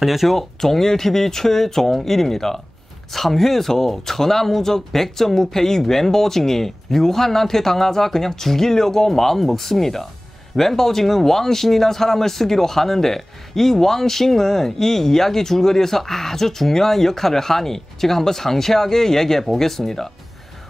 안녕하세요. 종일TV 최종일입니다. 3회에서 천하무적 백전무패 이 웬버징이 류한한테 당하자 그냥 죽이려고 마음 먹습니다. 웬버징은 왕신이란 사람을 쓰기로 하는데 이 왕신은 이 이야기 줄거리에서 아주 중요한 역할을 하니 제가 한번 상세하게 얘기해 보겠습니다.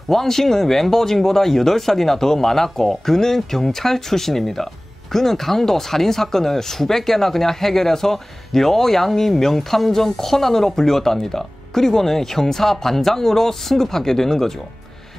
왕신은 웬버징보다 8살이나 더 많았고 그는 경찰 출신입니다. 그는 강도 살인 사건을 수백 개나 그냥 해결해서 려양이 명탐정 코난으로 불리웠답니다. 그리고는 형사 반장으로 승급하게 되는 거죠.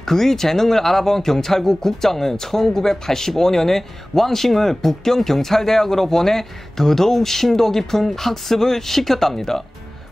그의 재능을 알아본 경찰국 국장은 1985년에 왕싱을 북경경찰대학으로 보내 더더욱 심도 깊은 학습을 시켰답니다.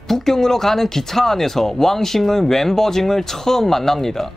북경으로 가는 기차 안에서 왕싱은 웬버징을 처음 만납니다.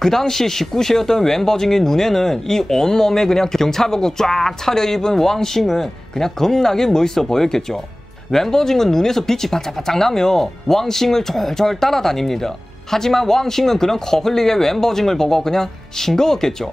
그 당시 19세였던 웬버징의 눈에는 이 온몸에 그냥 경찰복을 쫙 차려입은 왕싱은 그냥 겁나게 멋있어 보였겠죠. 웬버징은 눈에서 빛이 바짝바짝 나며 왕싱을 졸졸 따라다닙니다. 하지만 왕싱은 그런 커플릭의 웬버징을 보고 그냥 싱거웠겠죠.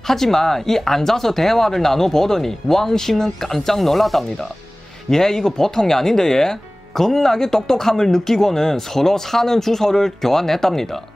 하지만 이 앉아서 대화를 나눠보더니 왕싱은 깜짝 놀랐답니다. 얘 이거 보통이 아닌데 얘? 겁나게 똑똑함을 느끼고는 서로 사는 주소를 교환했답니다.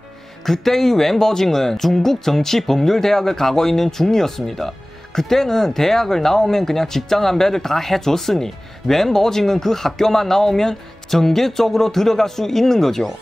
그때 이 웬버징은 중국 정치법률대학을 가고 있는 중이었습니다. 그때는 대학을 나오면 그냥 직장 안배를 다 해줬으니 웬버징은 그 학교만 나오면 전계 쪽으로 들어갈 수 있는 거죠.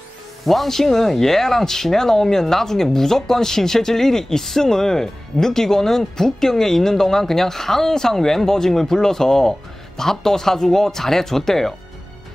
왕싱은 얘랑 친해 나오면 나중에 무조건 신세질 일이 있음을 느끼고는 북경에 있는 동안 그냥 항상 웬버징을 불러서 밥도 사주고 잘해줬대요.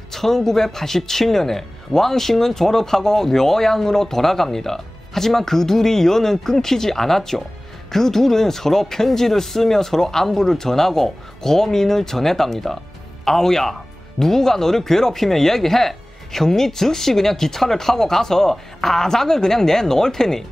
1987년에 왕싱은 졸업하고 려양으로 돌아갑니다. 하지만 그 둘이 연은 끊기지 않았죠. 그 둘은 서로 편지를 쓰며 서로 안부를 전하고 고민을 전했답니다. 아우야, 누가 너를 괴롭히면 얘기해. 형님 즉시 그냥 기차를 타고 가서 아작을 그냥 내놓을 테니.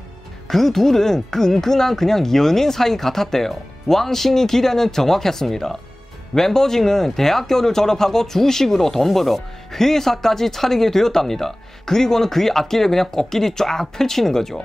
그 둘은 끈끈한 그냥 연인 사이 같았대요. 왕싱이 기대는 정확했습니다. 웬버징은 대학교를 졸업하고 주식으로 돈 벌어 회사까지 차리게 되었답니다. 그리고는 그의 앞길에 그냥 꽃길이 쫙 펼치는 거죠.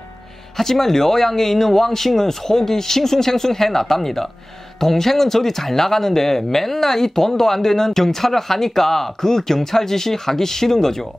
하지만 려양에 있는 왕싱은 속이 싱숭생숭해 놨답니다. 동생은 저리 잘 나가는데 맨날 이 돈도 안 되는 경찰을 하니까 그 경찰 짓이 하기 싫은 거죠.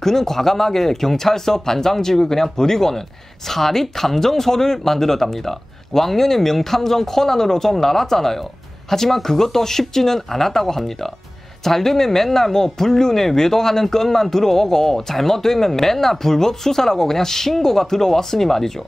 그는 과감하게 경찰서 반장직을 그냥 버리고는 사립 탐정소를 만들었답니다. 왕년에 명탐정 코난으로 좀 날았잖아요. 하지만 그것도 쉽지는 않았다고 합니다. 잘 되면 맨날 뭐 불륜에 외도하는 건만 들어오고 잘못되면 맨날 불법 수사라고 그냥 신고가 들어왔으니 말이죠.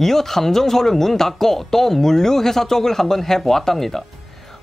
이어 탐정소를 문 닫고 또 물류회사 쪽을 한번 해보았답니다.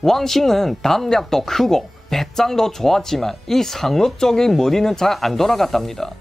왕싱은 담력도 크고 배짱도 좋았지만 이 상업 쪽의 머리는 잘 안 돌아갔답니다.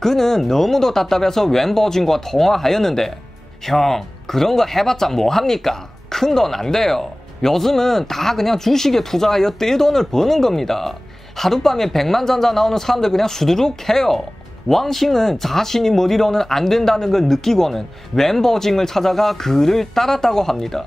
그는 너무도 답답해서 웬버진과 통화하였는데 형 그런 거 해봤자 뭐합니까? 큰 돈 안 돼요. 요즘은 다 그냥 주식에 투자하여 떼돈을 버는 겁니다. 하룻밤에 백만전자 나오는 사람들 그냥 수두룩 해요. 왕싱은 자신이 머리로는 안 된다는 걸 느끼고는 웬버징을 찾아가 그를 따랐다고 합니다.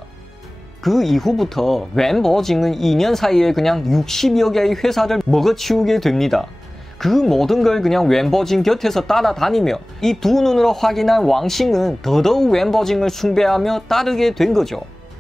그 이후부터 웬버징은 2년 사이에 그냥 60여 개의 회사를 먹어치우게 됩니다. 그 모든 걸 그냥 웬버징 곁에서 따라다니며 이 두 눈으로 확인한 왕싱은 더더욱 웬버징을 숭배하며 따르게 된 거죠.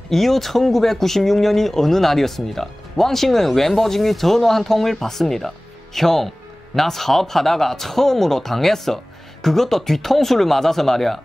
이어 1996년이 어느 날이었습니다. 왕싱은 웬버징이 전화 한 통을 받습니다. 형, 나 사업하다가 처음으로 당했어. 그것도 뒤통수를 맞아서 말이야.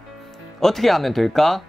어떻게 하면 될까?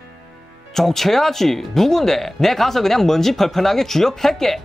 족쳐야지. 누군데? 내 가서 그냥 먼지 펄펄하게 쥐업할게.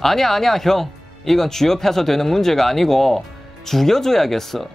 아니야, 아니야, 형. 이건 쥐업해서 되는 문제가 아니고 죽여줘야겠어.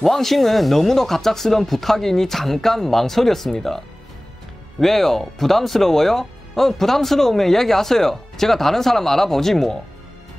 왕싱은 너무도 갑작스런 부탁이니 잠깐 망설였습니다. 왜요? 부담스러워요? 어, 부담스러우면 얘기하세요. 제가 다른 사람 알아보지 뭐.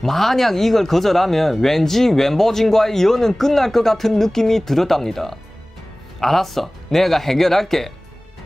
만약 이걸 거절하면 왠지 웬버진과의 연은 끝날 것 같은 느낌이 들었답니다. 알았어. 내가 해결할게.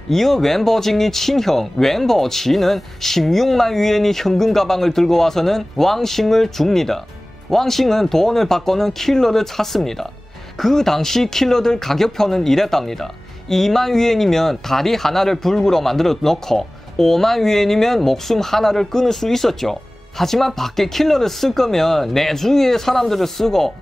이어 웬버징이 친형 웬버지는 16만 위엔이 현금 가방을 들고 와서는 왕싱을 줍니다. 왕싱은 돈을 받고는 킬러를 찾습니다. 그 당시 킬러들 가격표는 이랬답니다. 2만 위엔이면 다리 하나를 불구로 만들어 놓고 5만 위엔이면 목숨 하나를 끊을 수 있었죠. 하지만 밖에 킬러를 쓸 거면 내 주위의 사람들을 쓰고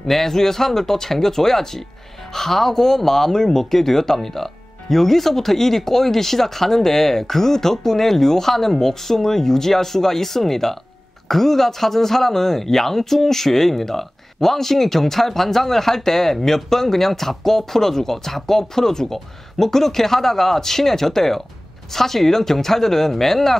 내 주위의 사람들도 챙겨줘야지 하고 마음을 먹게 되었답니다. 여기서부터 일이 꼬이기 시작하는데 그 덕분에 류하는 목숨을 유지할 수가 있습니다. 그가 찾은 사람은 양중쉐입니다. 왕싱이 경찰 반장을 할 때 몇 번 그냥 잡고 풀어주고 잡고 풀어주고 뭐 그렇게 하다가 친해졌대요. 사실 이런 경찰들은 맨날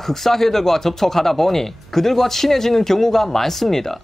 흑사회들과 접촉하다 보니 그들과 친해지는 경우가 많습니다.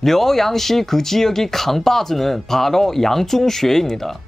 려양시 그 지역이 강바즈는 바로 양중쉐입니다.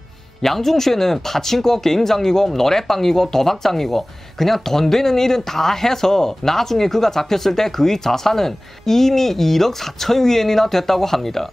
양중쉐는 파친코 게임장이고 노래방이고 도박장이고 그냥 돈 되는 일은 다 해서 나중에 그가 잡혔을 때 그의 자산은 이미 1억 4천 위엔이나 됐다고 합니다.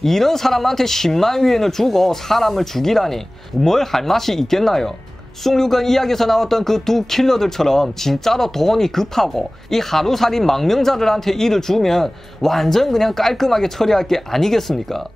이런 사람한테 10만 위엔을 주고 사람을 죽이라니 뭘 할 맛이 있겠나요? 숭류건 이야기에서 나왔던 그 두 킬러들처럼 진짜로 돈이 급하고 이 하루살이 망명자들한테 일을 주면 완전 그냥 깔끔하게 처리할 게 아니겠습니까?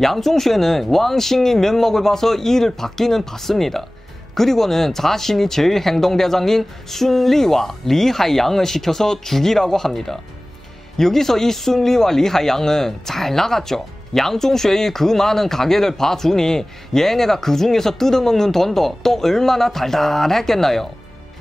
양중쉐는 왕싱이 면목을 봐서 일을 받기는 받습니다. 그리고는 자신이 제일 행동대장인 순리와 리하이양을 시켜서 죽이라고 합니다. 여기서 이 순리와 리하이양은 잘 나갔죠. 양종쉐의 그 많은 가게를 봐주니 얘네가 그 중에서 뜯어먹는 돈도 또 얼마나 달달했겠나요?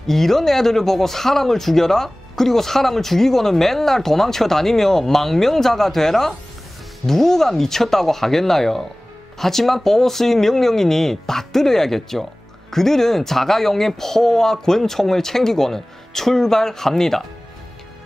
이런 애들을 보고 사람을 죽여라? 그리고 사람을 죽이고는 맨날 도망쳐 다니며 망명자가 되라? 누가 미쳤다고 하겠나요? 하지만 보스의 명령이니 받들어야겠죠. 그들은 자가용의 포와 권총을 챙기고는 출발합니다.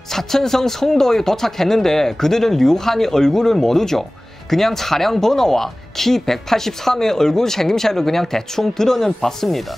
사천성 성도에 도착했는데 그들은 류한이 얼굴을 모르죠. 그냥 차량 번호와 키 183의 얼굴 생김새를 그냥 대충 들어는 봤습니다.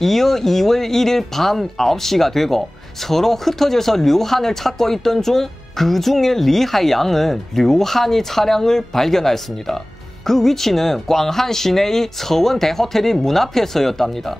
이어 2월 1일 밤 9시가 되고 서로 흩어져서 류한을 찾고 있던 중 그 중에 리하이 양은 류한이 차량을 발견하였습니다. 그 위치는 광한 시내의 서원대 호텔이 문 앞에서였답니다.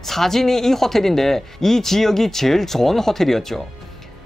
사진이 이 호텔인데 이 지역이 제일 좋은 호텔이었죠.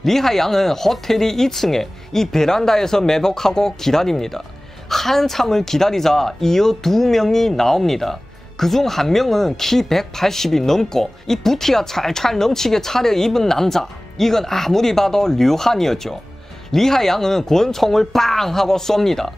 리하 양은 호텔이 2층에 이 베란다에서 매복하고 기다립니다. 한참을 기다리자 이어 두 명이 나옵니다. 그중 한 명은 키 180이 넘고 이 부티가 찰찰 넘치게 차려입은 남자. 이건 아무리 봐도 류한이었죠. 리하이양은 권총을 빵 하고 쏩니다.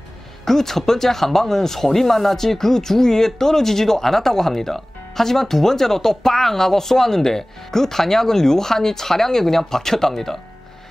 그 첫 번째 한 방은 소리만 나지 그 주위에 떨어지지도 않았다고 합니다. 하지만 두 번째로 또 빵 하고 쏘았는데 그 탄약은 류한이 차량에 그냥 박혔답니다.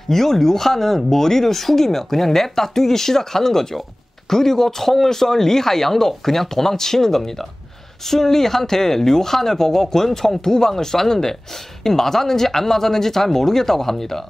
이어 류한은 머리를 숙이며 그냥 냅다 뛰기 시작하는 거죠. 그리고 총을 쏜 리하이 양도 그냥 도망치는 겁니다. 순리한테 류한을 보고 권총 두 방을 쐈는데 맞았는지 안 맞았는지 잘 모르겠다고 합니다.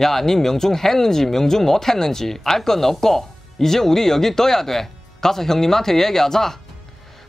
야, 니 명중 했는지 명중 못 했는지 알 건 없고 이제 우리 여기 떠야 돼. 가서 형님한테 얘기하자.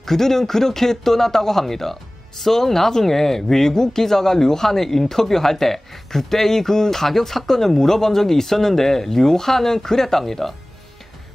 그들은 그렇게 떠났다고 합니다. 썩 나중에 외국 기자가 류한을 인터뷰할 때 그때의 그 사격 사건을 물어본 적이 있었는데 류한은 그랬답니다.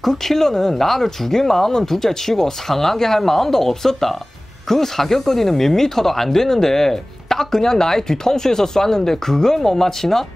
그 킬러는 나를 죽일 마음은 둘째 치고 상하게 할 마음도 없었다. 그 사격거리는 몇 미터도 안 되는데 딱 그냥 나의 뒤통수에서 쐈는데 그걸 못 맞히나?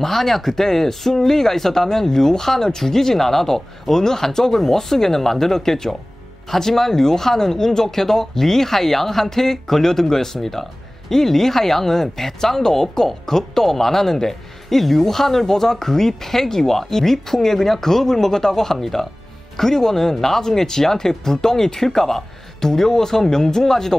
만약 그때 순리가 있었다면 류한을 죽이진 않아도 어느 한쪽을 못 쓰게는 만들었겠죠. 하지만 류한은 운 좋게도 리하이양한테 걸려든 거였습니다. 이 리하양은 배짱도 없고 겁도 많았는데 이 류한을 보자 그의 패기와 이 위풍에 그냥 겁을 먹었다고 합니다. 그리고는 나중에 지한테 불똥이 튈까봐 두려워서 명중하지도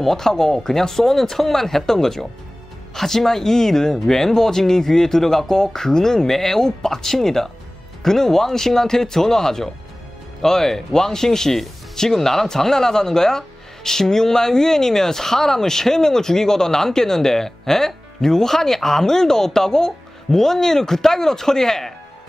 못하고 그냥 쏘는 척만 했던 거죠. 하지만 이 일은 웬버징이 귀에 들어갔고 그는 매우 빡칩니다. 그는 왕싱한테 전화하죠. 어이 왕싱씨 지금 나랑 장난하자는 거야? 16만 위엔이면 사람을 3명을 죽이고도 남겠는데 에? 류한이 아무 일도 없다고? 뭔 일을 그따위로 처리해?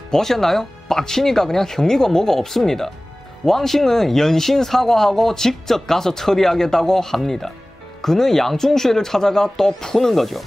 보셨나요? 빡치니까 그냥 형이고 뭐가 없습니다. 왕싱은 연신 사과하고 직접 가서 처리하겠다고 합니다. 그는 양중쉐를 찾아가 또 푸는 거죠.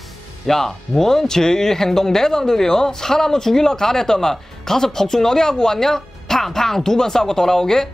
야, 뭔 제일 행동 대장들이 어? 사람을 죽이려 가랬더만 가서 폭죽놀이 하고 왔냐? 팡팡 두 번 싸고 돌아오게?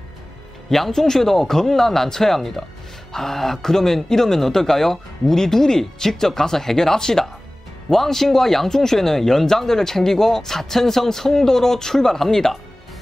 양중쉐도 겁나 난처해 합니다. 아, 그러면 이러면 어떨까요? 우리 둘이 직접 가서 해결합시다. 왕신과 양중쉐는 연장들을 챙기고 사천성 성도로 출발합니다.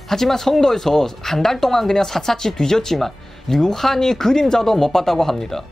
하지만 성도에서 한 달 동안 그냥 샅샅이 뒤졌지만 류한이 그림자도 못 봤다고 합니다.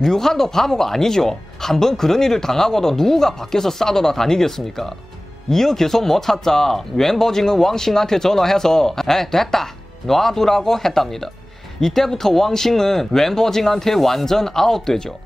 류한도 바보가 아니죠. 한번 그런 일을 당하고도 누가 밖에서 싸돌아 다니겠습니까? 이어 계속 못 찾자 웬버징은 왕싱한테 전화해서 에 됐다 놔두라고 했답니다. 이때부터 왕싱은 웬버징한테 완전 아웃되죠.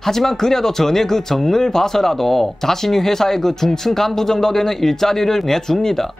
하지만 그래도 전에 그 정을 봐서라도 자신이 회사의 그 중층 간부 정도 되는 일자리를 내줍니다.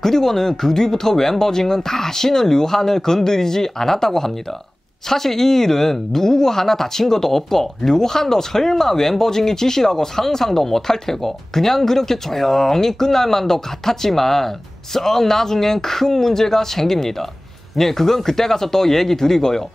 그리고는 그 뒤부터 웬버징은 다시는 류한을 건드리지 않았다고 합니다. 사실 이 일은 누구 하나 다친 것도 없고 류한도 설마 웬버징이 짓이라고 상상도 못할 테고 그냥 그렇게 조용히 끝날 만도 같았지만 썩 나중엔 큰 문제가 생깁니다. 예, 그건 그때 가서 또 얘기 드리고요.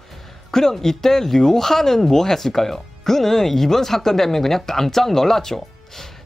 그럼 이때 류한은 뭐 했을까요? 그는 이번 사건 때문에 그냥 깜짝 놀랐죠.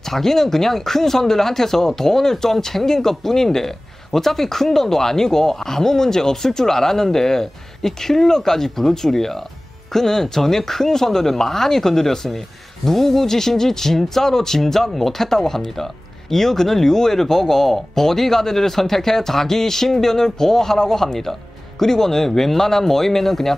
자기는 그냥 큰 손들한테서 돈을 좀 챙긴 것 뿐인데 어차피 큰 돈도 아니고 아무 문제 없을 줄 알았는데 이 킬러까지 부를 줄이야. 그는 전에 큰 손들을 많이 건드렸으니 누구 짓인지 진짜로 짐작 못했다고 합니다. 이어 그는 류웨를 보고 보디가드를 선택해 자기 신변을 보호하라고 합니다. 그리고는 웬만한 모임에는 그냥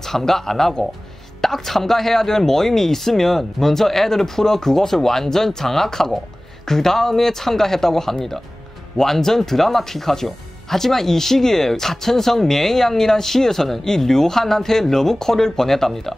참가 안 하고 딱 참가해야 될 모임이 있으면 먼저 애들을 풀어 그곳을 완전 장악하고 그 다음에 참가했다고 합니다. 완전 드라마틱하죠. 하지만 이 시기에 사천성 맹양이란 시에서는 이 류한한테 러브콜을 보냈답니다.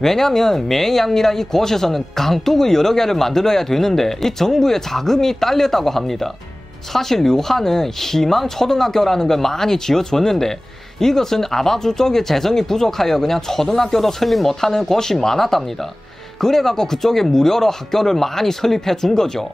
왜냐하면 맹양이란 이 곳에서는 강둑을 여러 개를 만들어야 되는데 이 정부의 자금이 딸렸다고 합니다. 사실 류한은 희망 초등학교라는 걸 많이 지어줬는데 이것은 아바주 쪽에 재정이 부족하여 그냥 초등학교도 설립 못하는 곳이 많았답니다. 그래갖고 그쪽에 무료로 학교를 많이 설립해 준 거죠.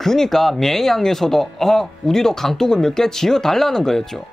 그니까 매양에서도 어 우리도 강둑을 몇 개 지어 달라는 거였죠.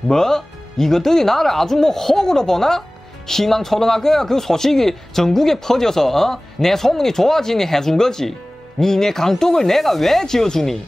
뭐? 이것들이 나를 아주 뭐 호구로 보나? 희망 초등학교야 그 소식이 전국에 퍼져서 어? 내 소문이 좋아지니 해준 거지. 니네 강둑을 내가 왜 지어주니?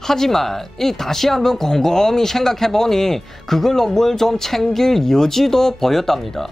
하지만 이 다시 한번 곰곰이 생각해보니 그걸로 뭘 좀 챙길 여지도 보였답니다.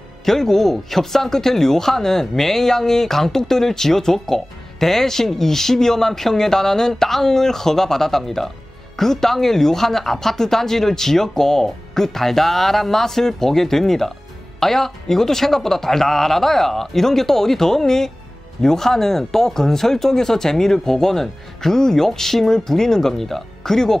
결국 협상 끝에 류하는 매양이 강둑들을 지어줬고 대신 20여만 평에 달하는 땅을 허가받았답니다. 그 땅에 류하는 아파트 단지를 지었고 그 달달한 맛을 보게 됩니다. 아야 이것도 생각보다 달달하다야 이런 게 또 어디 더 없니? 류하는 또 건설 쪽에서 재미를 보고는 그 욕심을 부리는 겁니다. 그리고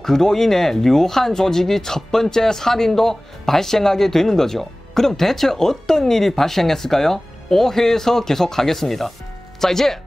그로 인해 류한 조직이 첫 번째 살인도 발생하게 되는 거죠. 그럼 대체 어떤 일이 발생했을까요? 5회에서 계속 하겠습니다. 자 이제